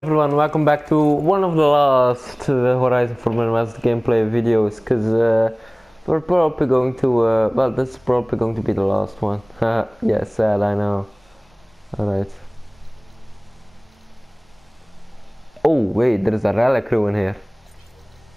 everyone, welcome back to one of the last uh, Horizon Forbidden West gameplay videos, because uh, we're probably going to, uh, well, this is probably going to be the last one. yeah, sad, I know. Alright. Oh, wait, there's a relic crew in here.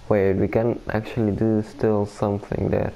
Wait, we can actually do still something there.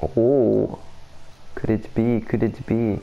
Oh, could it be, could it be?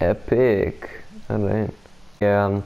Epic. Alright. Um,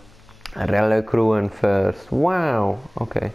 relic ruin first. Wow. Okay.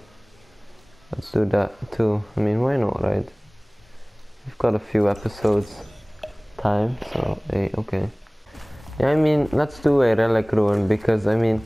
Let's do that too. I mean, why not, right? We've got a few episodes time, so hey, okay. Yeah, I mean, let's do a relic ruin because I mean,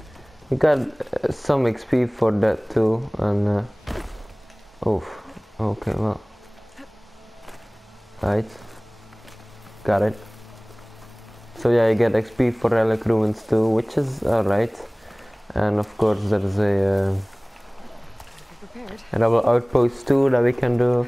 we got uh, some XP for that too, and uh, oh, okay, well, right, got it. So yeah, I get XP for relic ruins too, which is alright. And of course, there's a, uh, double outpost too that we can do.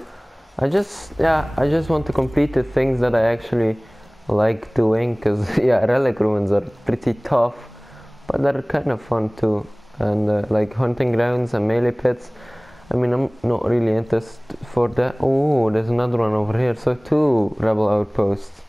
I just, yeah, I just want to complete the things that I actually like doing, because yeah, relic ruins are pretty tough, but they're kind of fun too. And uh, like hunting grounds and melee pits. I mean, I'm not really interested for that. Oh, there's another one over here. So two rebel outposts.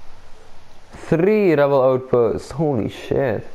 Three rebel outposts. Holy shit.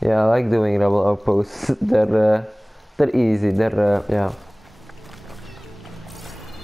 Yeah, I like doing rebel outposts. they're uh, they're easy. They're uh, yeah.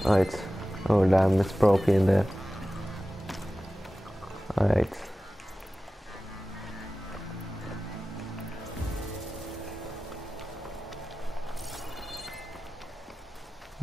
Alright. Oh damn, it's in there. Alright.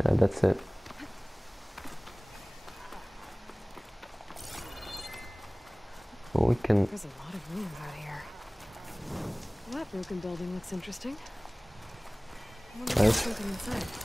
Yeah, that's it. Well, we can. There's a lot of rooms out here. That broken building looks interesting. I wonder Nice. what's inside.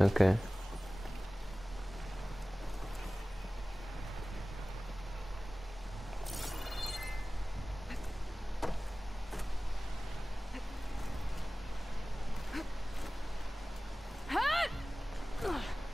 Okay.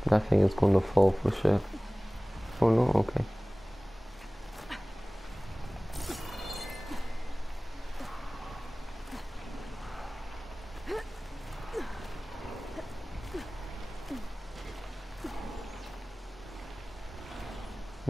That thing is gonna fall for sure. Oh no, okay.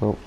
Nope.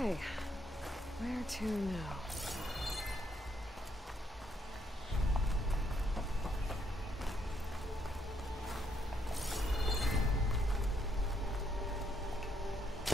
Okay. Where to now?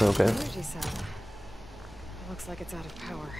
Okay. Energy cell. Looks like it's out of power.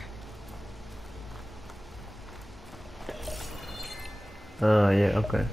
Ah, yeah, okay.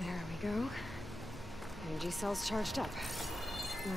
There we go. Energy cell's charged up. Now,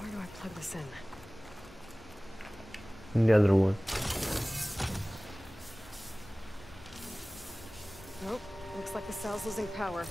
where do I plug this in? The other one. Nope. Looks like the cell's losing power.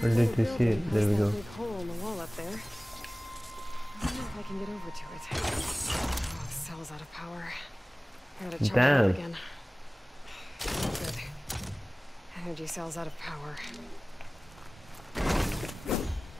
Where did you see it? There we go. Big hole in the wall up there. I wonder if I can get over to it. Oh, the cell's out of power. Gotta charge it Damn. up again. Energy cell's out of power.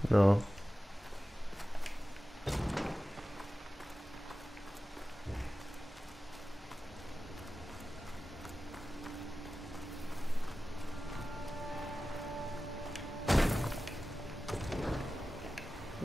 No.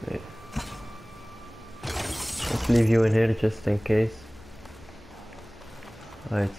Wait. Let's leave you in here just in case. Right.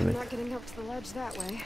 damage. Not getting up to the ledge that way.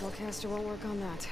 Pullcaster won't work on that.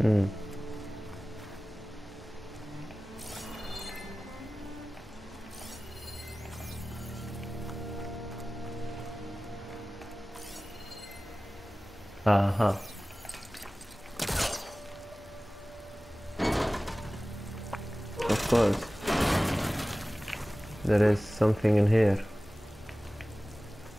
Mm. Uh-huh. Of course. There is something in here.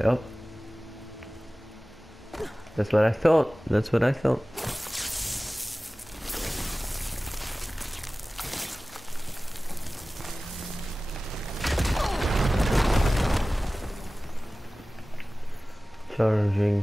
Yep. That's what I thought. That's what I thought.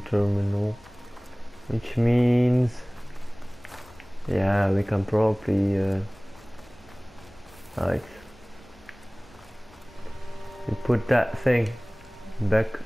Terminal. Which means... Yeah, we can probably... Uh, like... We put that thing back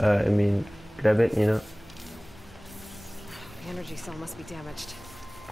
uh, I mean grab it you know The energy cell must be damaged.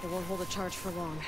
It won't hold a charge for long.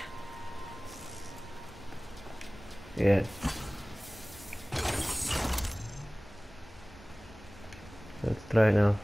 yeah let's try now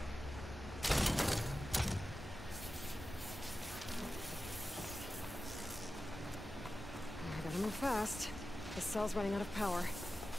I gotta move fast. The cell's running out of power.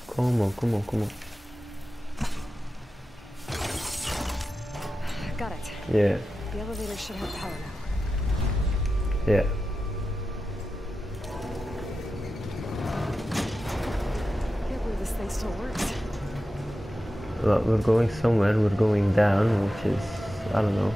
come on come on come on Got it. yeah The elevator should have power now. yeah Can't believe this thing still works. We're going somewhere we're going down which is I don't know.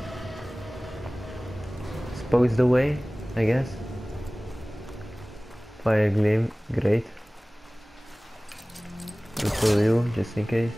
Suppose the way I guess. Firegleam great. I'll you just in case.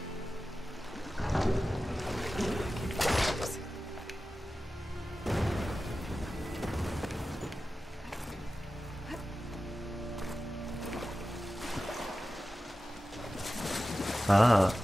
Ah.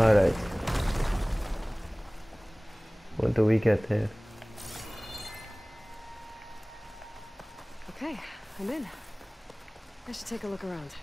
Alright. What do we get here? Okay, I'm in. I should take a look around.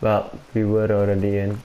Well, we were already in.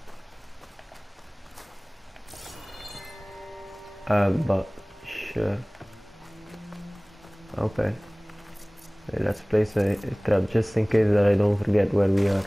Um, but sure. Okay. Let's place a, a trap just in case that I don't forget where we are.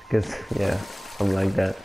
Because, yeah, I'm like that.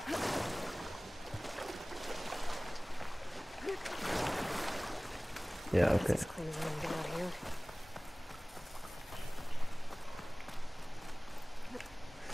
Yeah, okay. Let's clean around and get out of here.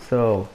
So.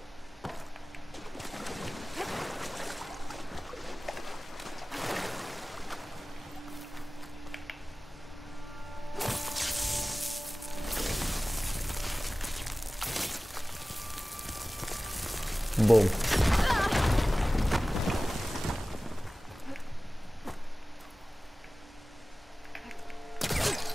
Boom.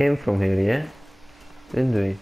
Came from here, yeah? Didn't we?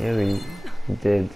Yeah, we did.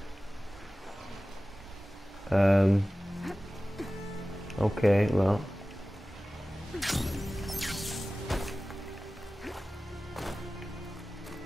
Um. Okay, well.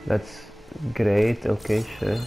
That's great, okay, sure.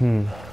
Hmm.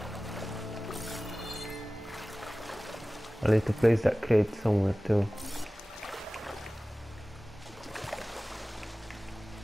I need to place that crate somewhere too.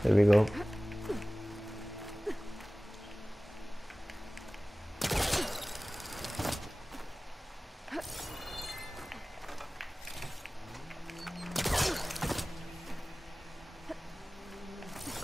There we go.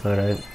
Alright.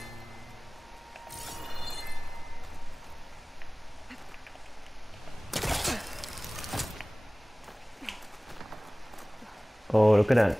esperar.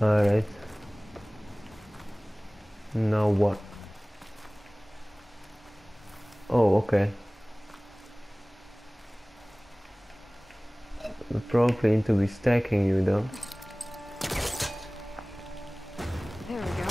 Alright. Now what? Oh, okay. Probably to be stacking you though. There we go.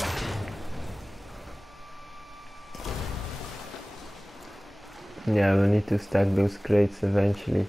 Yeah, we need to stack those crates eventually.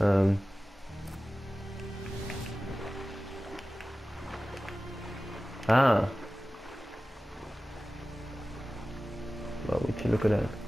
Um, ah. Well, would you look at that?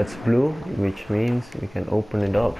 That's blue, which means we can open it up.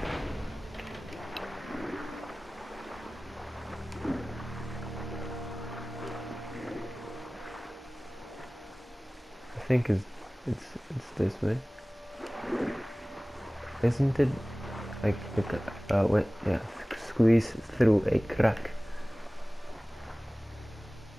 I think it's it's it's this way. Isn't it like uh wait yeah squeeze through a crack?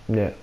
Yeah.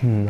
Hmm.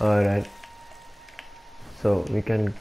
Alright. So we can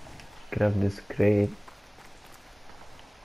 grab this crate.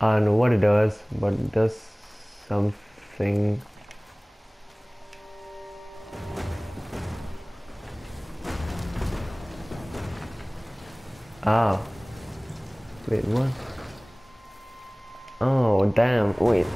I don't know what it does, but it does something. Ah. Wait, what? Oh, damn. Wait.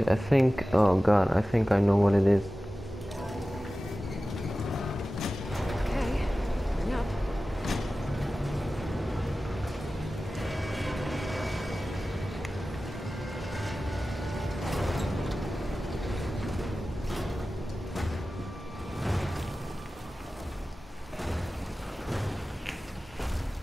Wait, I think. Oh god, I think I know what it is.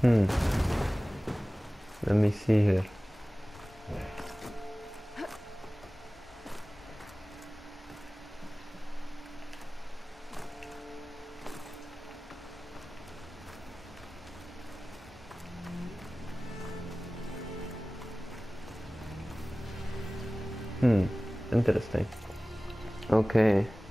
Hmm. Let me see here.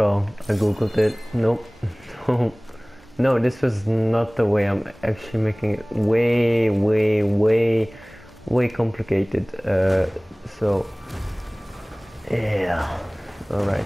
I googled it. Nope. no. This was not the way. I'm actually making it way, way, way, way complicated. Uh, so, yeah. All right.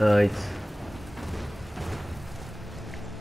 Uh,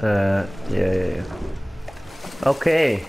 uh, yeah, yeah, yeah. Okay.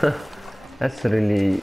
That's really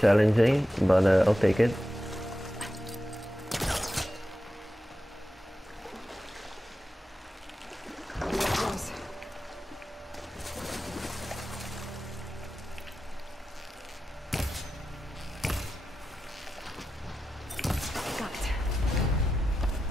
challenging, but uh, I'll take it. It.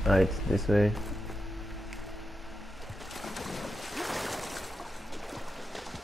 Ah, this way.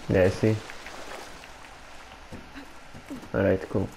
Yeah, I see. Alright, cool.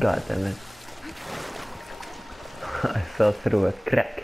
God damn it. I fell through a crack.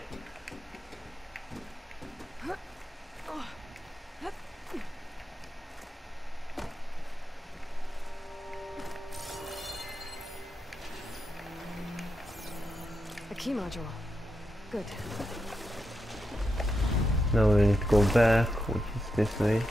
Back, which is this way.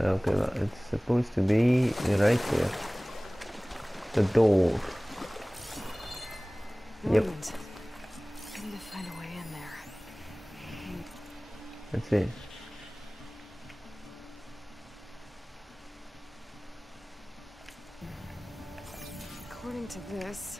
Okay, well, it's supposed to be right here. The door. Yep. I need to find a way in there. That's it. According to this,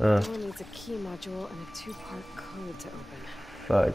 Uh, needs a key module and a two-part code to open. fudge.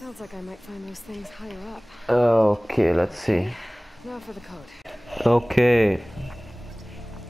Sounds like I might find those things higher up. Okay, let's see. Now for the code. Okay.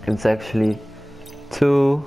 It's actually two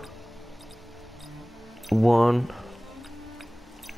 one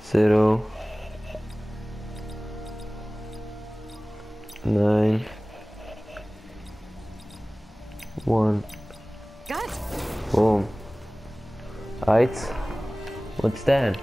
zero nine one Got it. boom Right. What's that?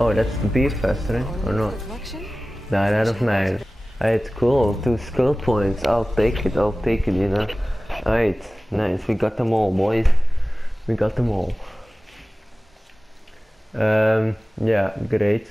Oh, that's the beer fest, right? Or not? Reflection? 9 out of 9. Alright, cool. Two skill points. I'll take it. I'll take it, you know. Alright, nice. We got them all, boys. We got them all. Um, yeah, great.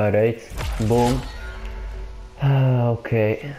Alright, boom. okay.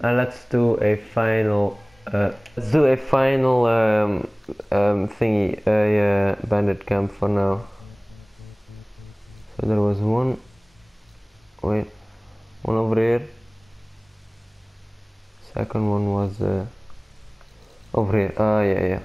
And let's do a final. Uh, let's do a final um, um, thingy, a uh, bandit camp for now. So there was one. Wait, one over here. Second one was uh, over here. Ah, yeah, yeah.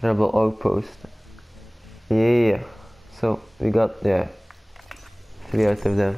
Rebel outpost. Yeah. So we got yeah three out of them,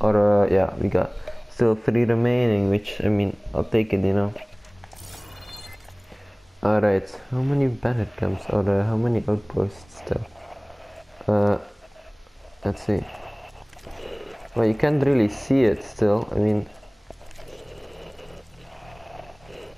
or uh, yeah, we got still three remaining. Which I mean, I'll take it, you know. Alright, how many bandit camps or uh, how many outposts still? Uh, let's see. Well, you can't really see it still. I mean,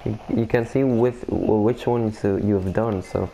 you, you can see with which ones you have done. So,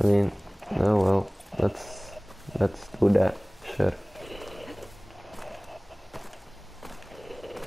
I mean, oh well, let's let's do that. Sure.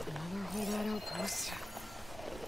Another holdout outpost.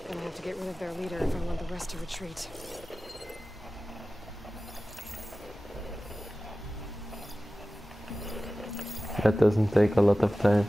Gonna have to get rid of their leader if I want the rest to retreat. That doesn't take a lot of time.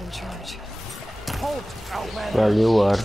In charge. Halt, Outlander! Well, you are.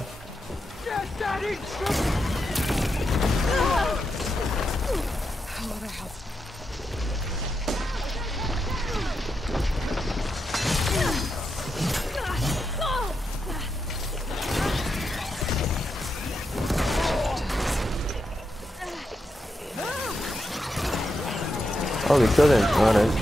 Oh, we killed him. Alright.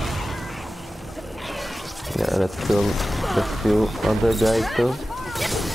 Yeah, let's kill the few other guys too.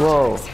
Whoa.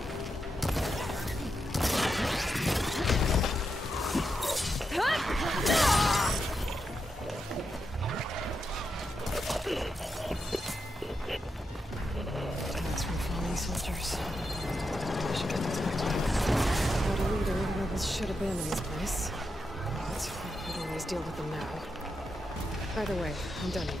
By the way, I'm done here.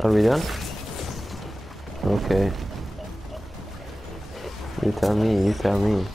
Are we done? Okay. You tell me, you tell me.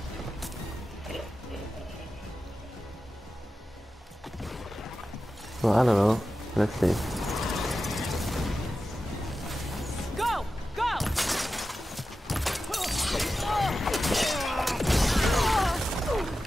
Well, I don't know. Let's see. Go! Go!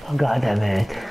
Oh, God damn it.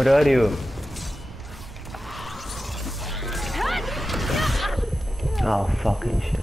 What are you? Oh, fucking shit.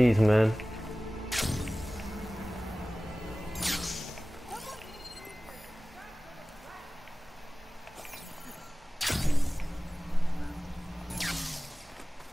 Jeez, man.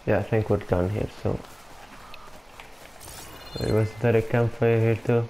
Yeah, I think we're done here, so... Wait, was there a campfire here too?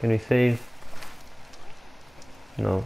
Can we save? No.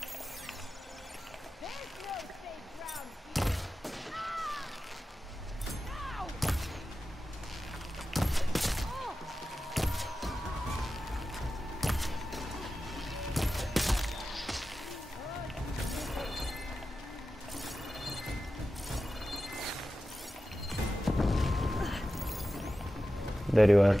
There you are.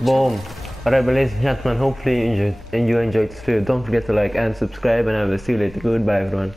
Boom. Alright, but ladies and gentlemen, hopefully you enjoyed, you enjoyed this video. Don't forget to like and subscribe, and I will see you later. Goodbye, everyone.